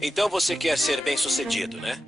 Então você quer ser bem-sucedido, né?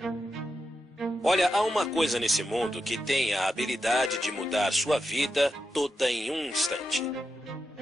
Olha, há uma coisa nesse mundo que tem a habilidade de mudar sua vida toda em um instante.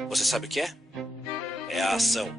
Você sabe o que é? É a ação.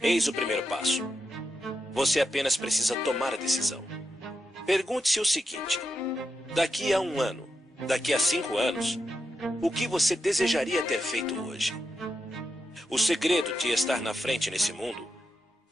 Eis o primeiro passo. Você apenas precisa tomar a decisão. Pergunte-se o seguinte: daqui a um ano, daqui a cinco anos, o que você desejaria ter feito hoje? O segredo de estar na frente nesse mundo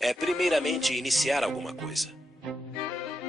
é, primeiramente, iniciar alguma coisa.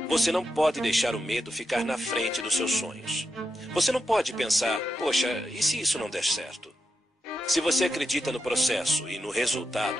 Você não pode deixar o medo ficar na frente dos seus sonhos. Você não pode pensar, poxa, e se isso não der certo? Se você acredita no processo e no resultado,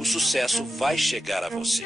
o sucesso vai chegar a você.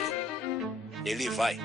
Ele vai.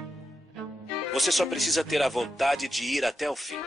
Você só precisa ter a vontade de ir até o fim.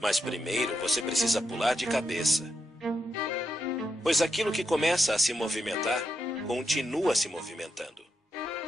Mas primeiro você precisa pular de cabeça. Pois aquilo que começa a se movimentar continua se movimentando.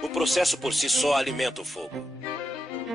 O processo por si só alimenta o fogo.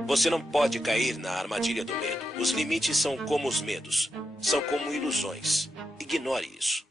Você não pode cair na armadilha do medo. Os limites são como os medos, são como ilusões. Ignore isso.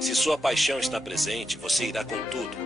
Se sua paixão está presente, você irá com tudo.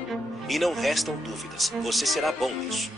E não restam dúvidas, você será bom nisso.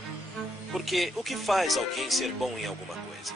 Porque o que faz alguém ser bom em alguma coisa?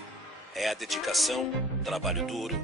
É a dedicação, trabalho duro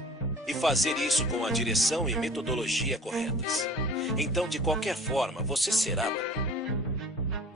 e fazer isso com a direção e metodologia corretas. Então, de qualquer forma, você será.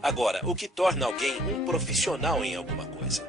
Agora, o que torna alguém um profissional em alguma coisa?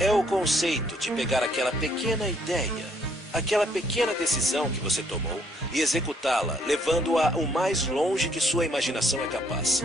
É o conceito de pegar aquela pequena ideia, aquela pequena decisão que você tomou e executá-la, levando-a o mais longe que sua imaginação é capaz.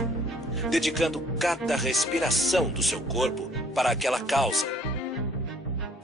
Dedicando cada respiração do seu corpo para aquela causa.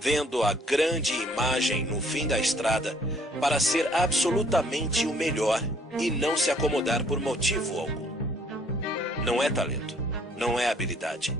Vendo a grande imagem no fim da estrada para ser absolutamente o melhor e não se acomodar por motivo algum. Não é talento, não é habilidade.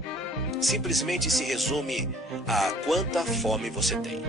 Simplesmente se resume a quanta fome você tem.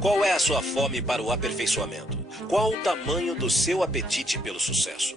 Qual é a sua fome para o aperfeiçoamento? Qual o tamanho do seu apetite pelo sucesso?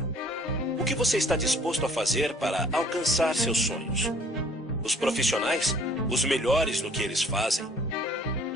O que você está disposto a fazer para alcançar seus sonhos? Os profissionais, os melhores no que eles fazem,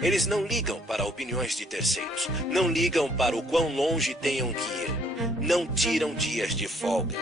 eles não ligam para opiniões de terceiros, não ligam para o quão longe tenham que ir, não tiram dias de folga.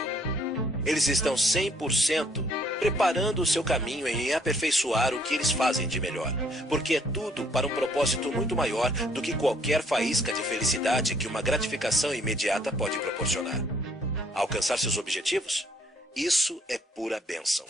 Eles estão 100% preparando o seu caminho em aperfeiçoar o que eles fazem de melhor, porque é tudo para um propósito muito maior do que qualquer faísca de felicidade que uma gratificação imediata pode proporcionar. Alcançar seus objetivos? Isso é pura bênção.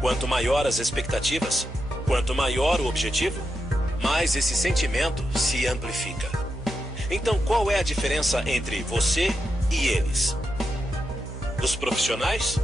Quanto maior as expectativas, quanto maior o objetivo, mais esse sentimento se amplifica. Então, qual é a diferença entre você e eles? Os profissionais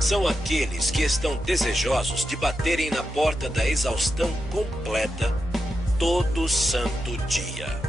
são aqueles que estão desejosos de baterem na porta da exaustão completa todo santo dia.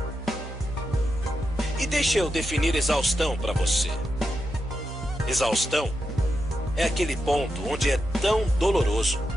E deixa eu definir exaustão para você. Exaustão é aquele ponto onde é tão doloroso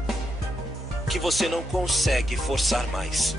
que você não consegue forçar mais.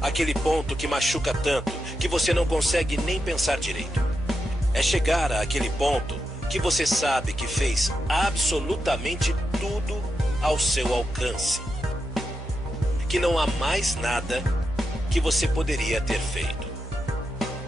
Aquele ponto que machuca tanto que você não consegue nem pensar direito. É chegar àquele ponto que você sabe que fez absolutamente tudo ao seu alcance. Que não há mais nada que você poderia ter feito.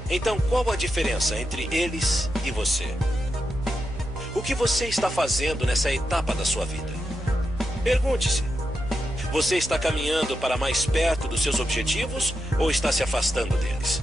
Então, qual a diferença entre eles e você? O que você está fazendo nessa etapa da sua vida? Pergunte-se: você está caminhando para mais perto dos seus objetivos ou está se afastando deles?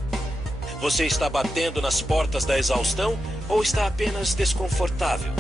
Você está batendo nas portas da exaustão ou está apenas desconfortável?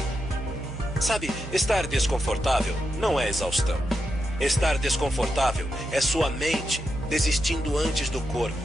Sabe, estar desconfortável não é exaustão. Estar desconfortável é sua mente desistindo antes do corpo.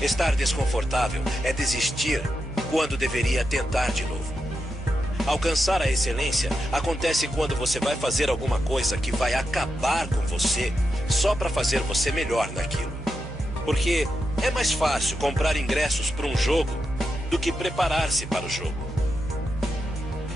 Estar desconfortável é desistir quando deveria tentar de novo. Alcançar a excelência acontece quando você vai fazer alguma coisa que vai acabar com você só para fazer você melhor naquilo. Porque é mais fácil comprar ingressos para um jogo do que preparar-se para o jogo.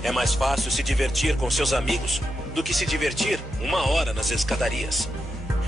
É mais fácil se divertir com seus amigos do que se divertir uma hora nas escadarias.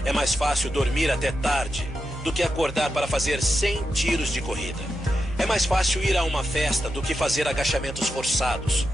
É mais fácil dormir até tarde do que acordar para fazer 100 tiros de corrida. É mais fácil ir a uma festa do que fazer agachamentos forçados.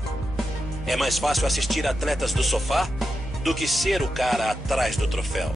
É mais fácil assistir atletas do sofá do que ser o cara atrás do troféu.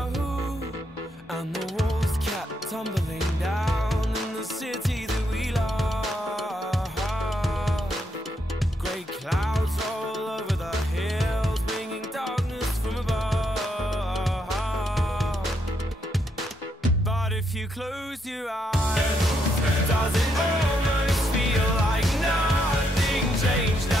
if you close your eyes. Does it almost feel like nothing changed?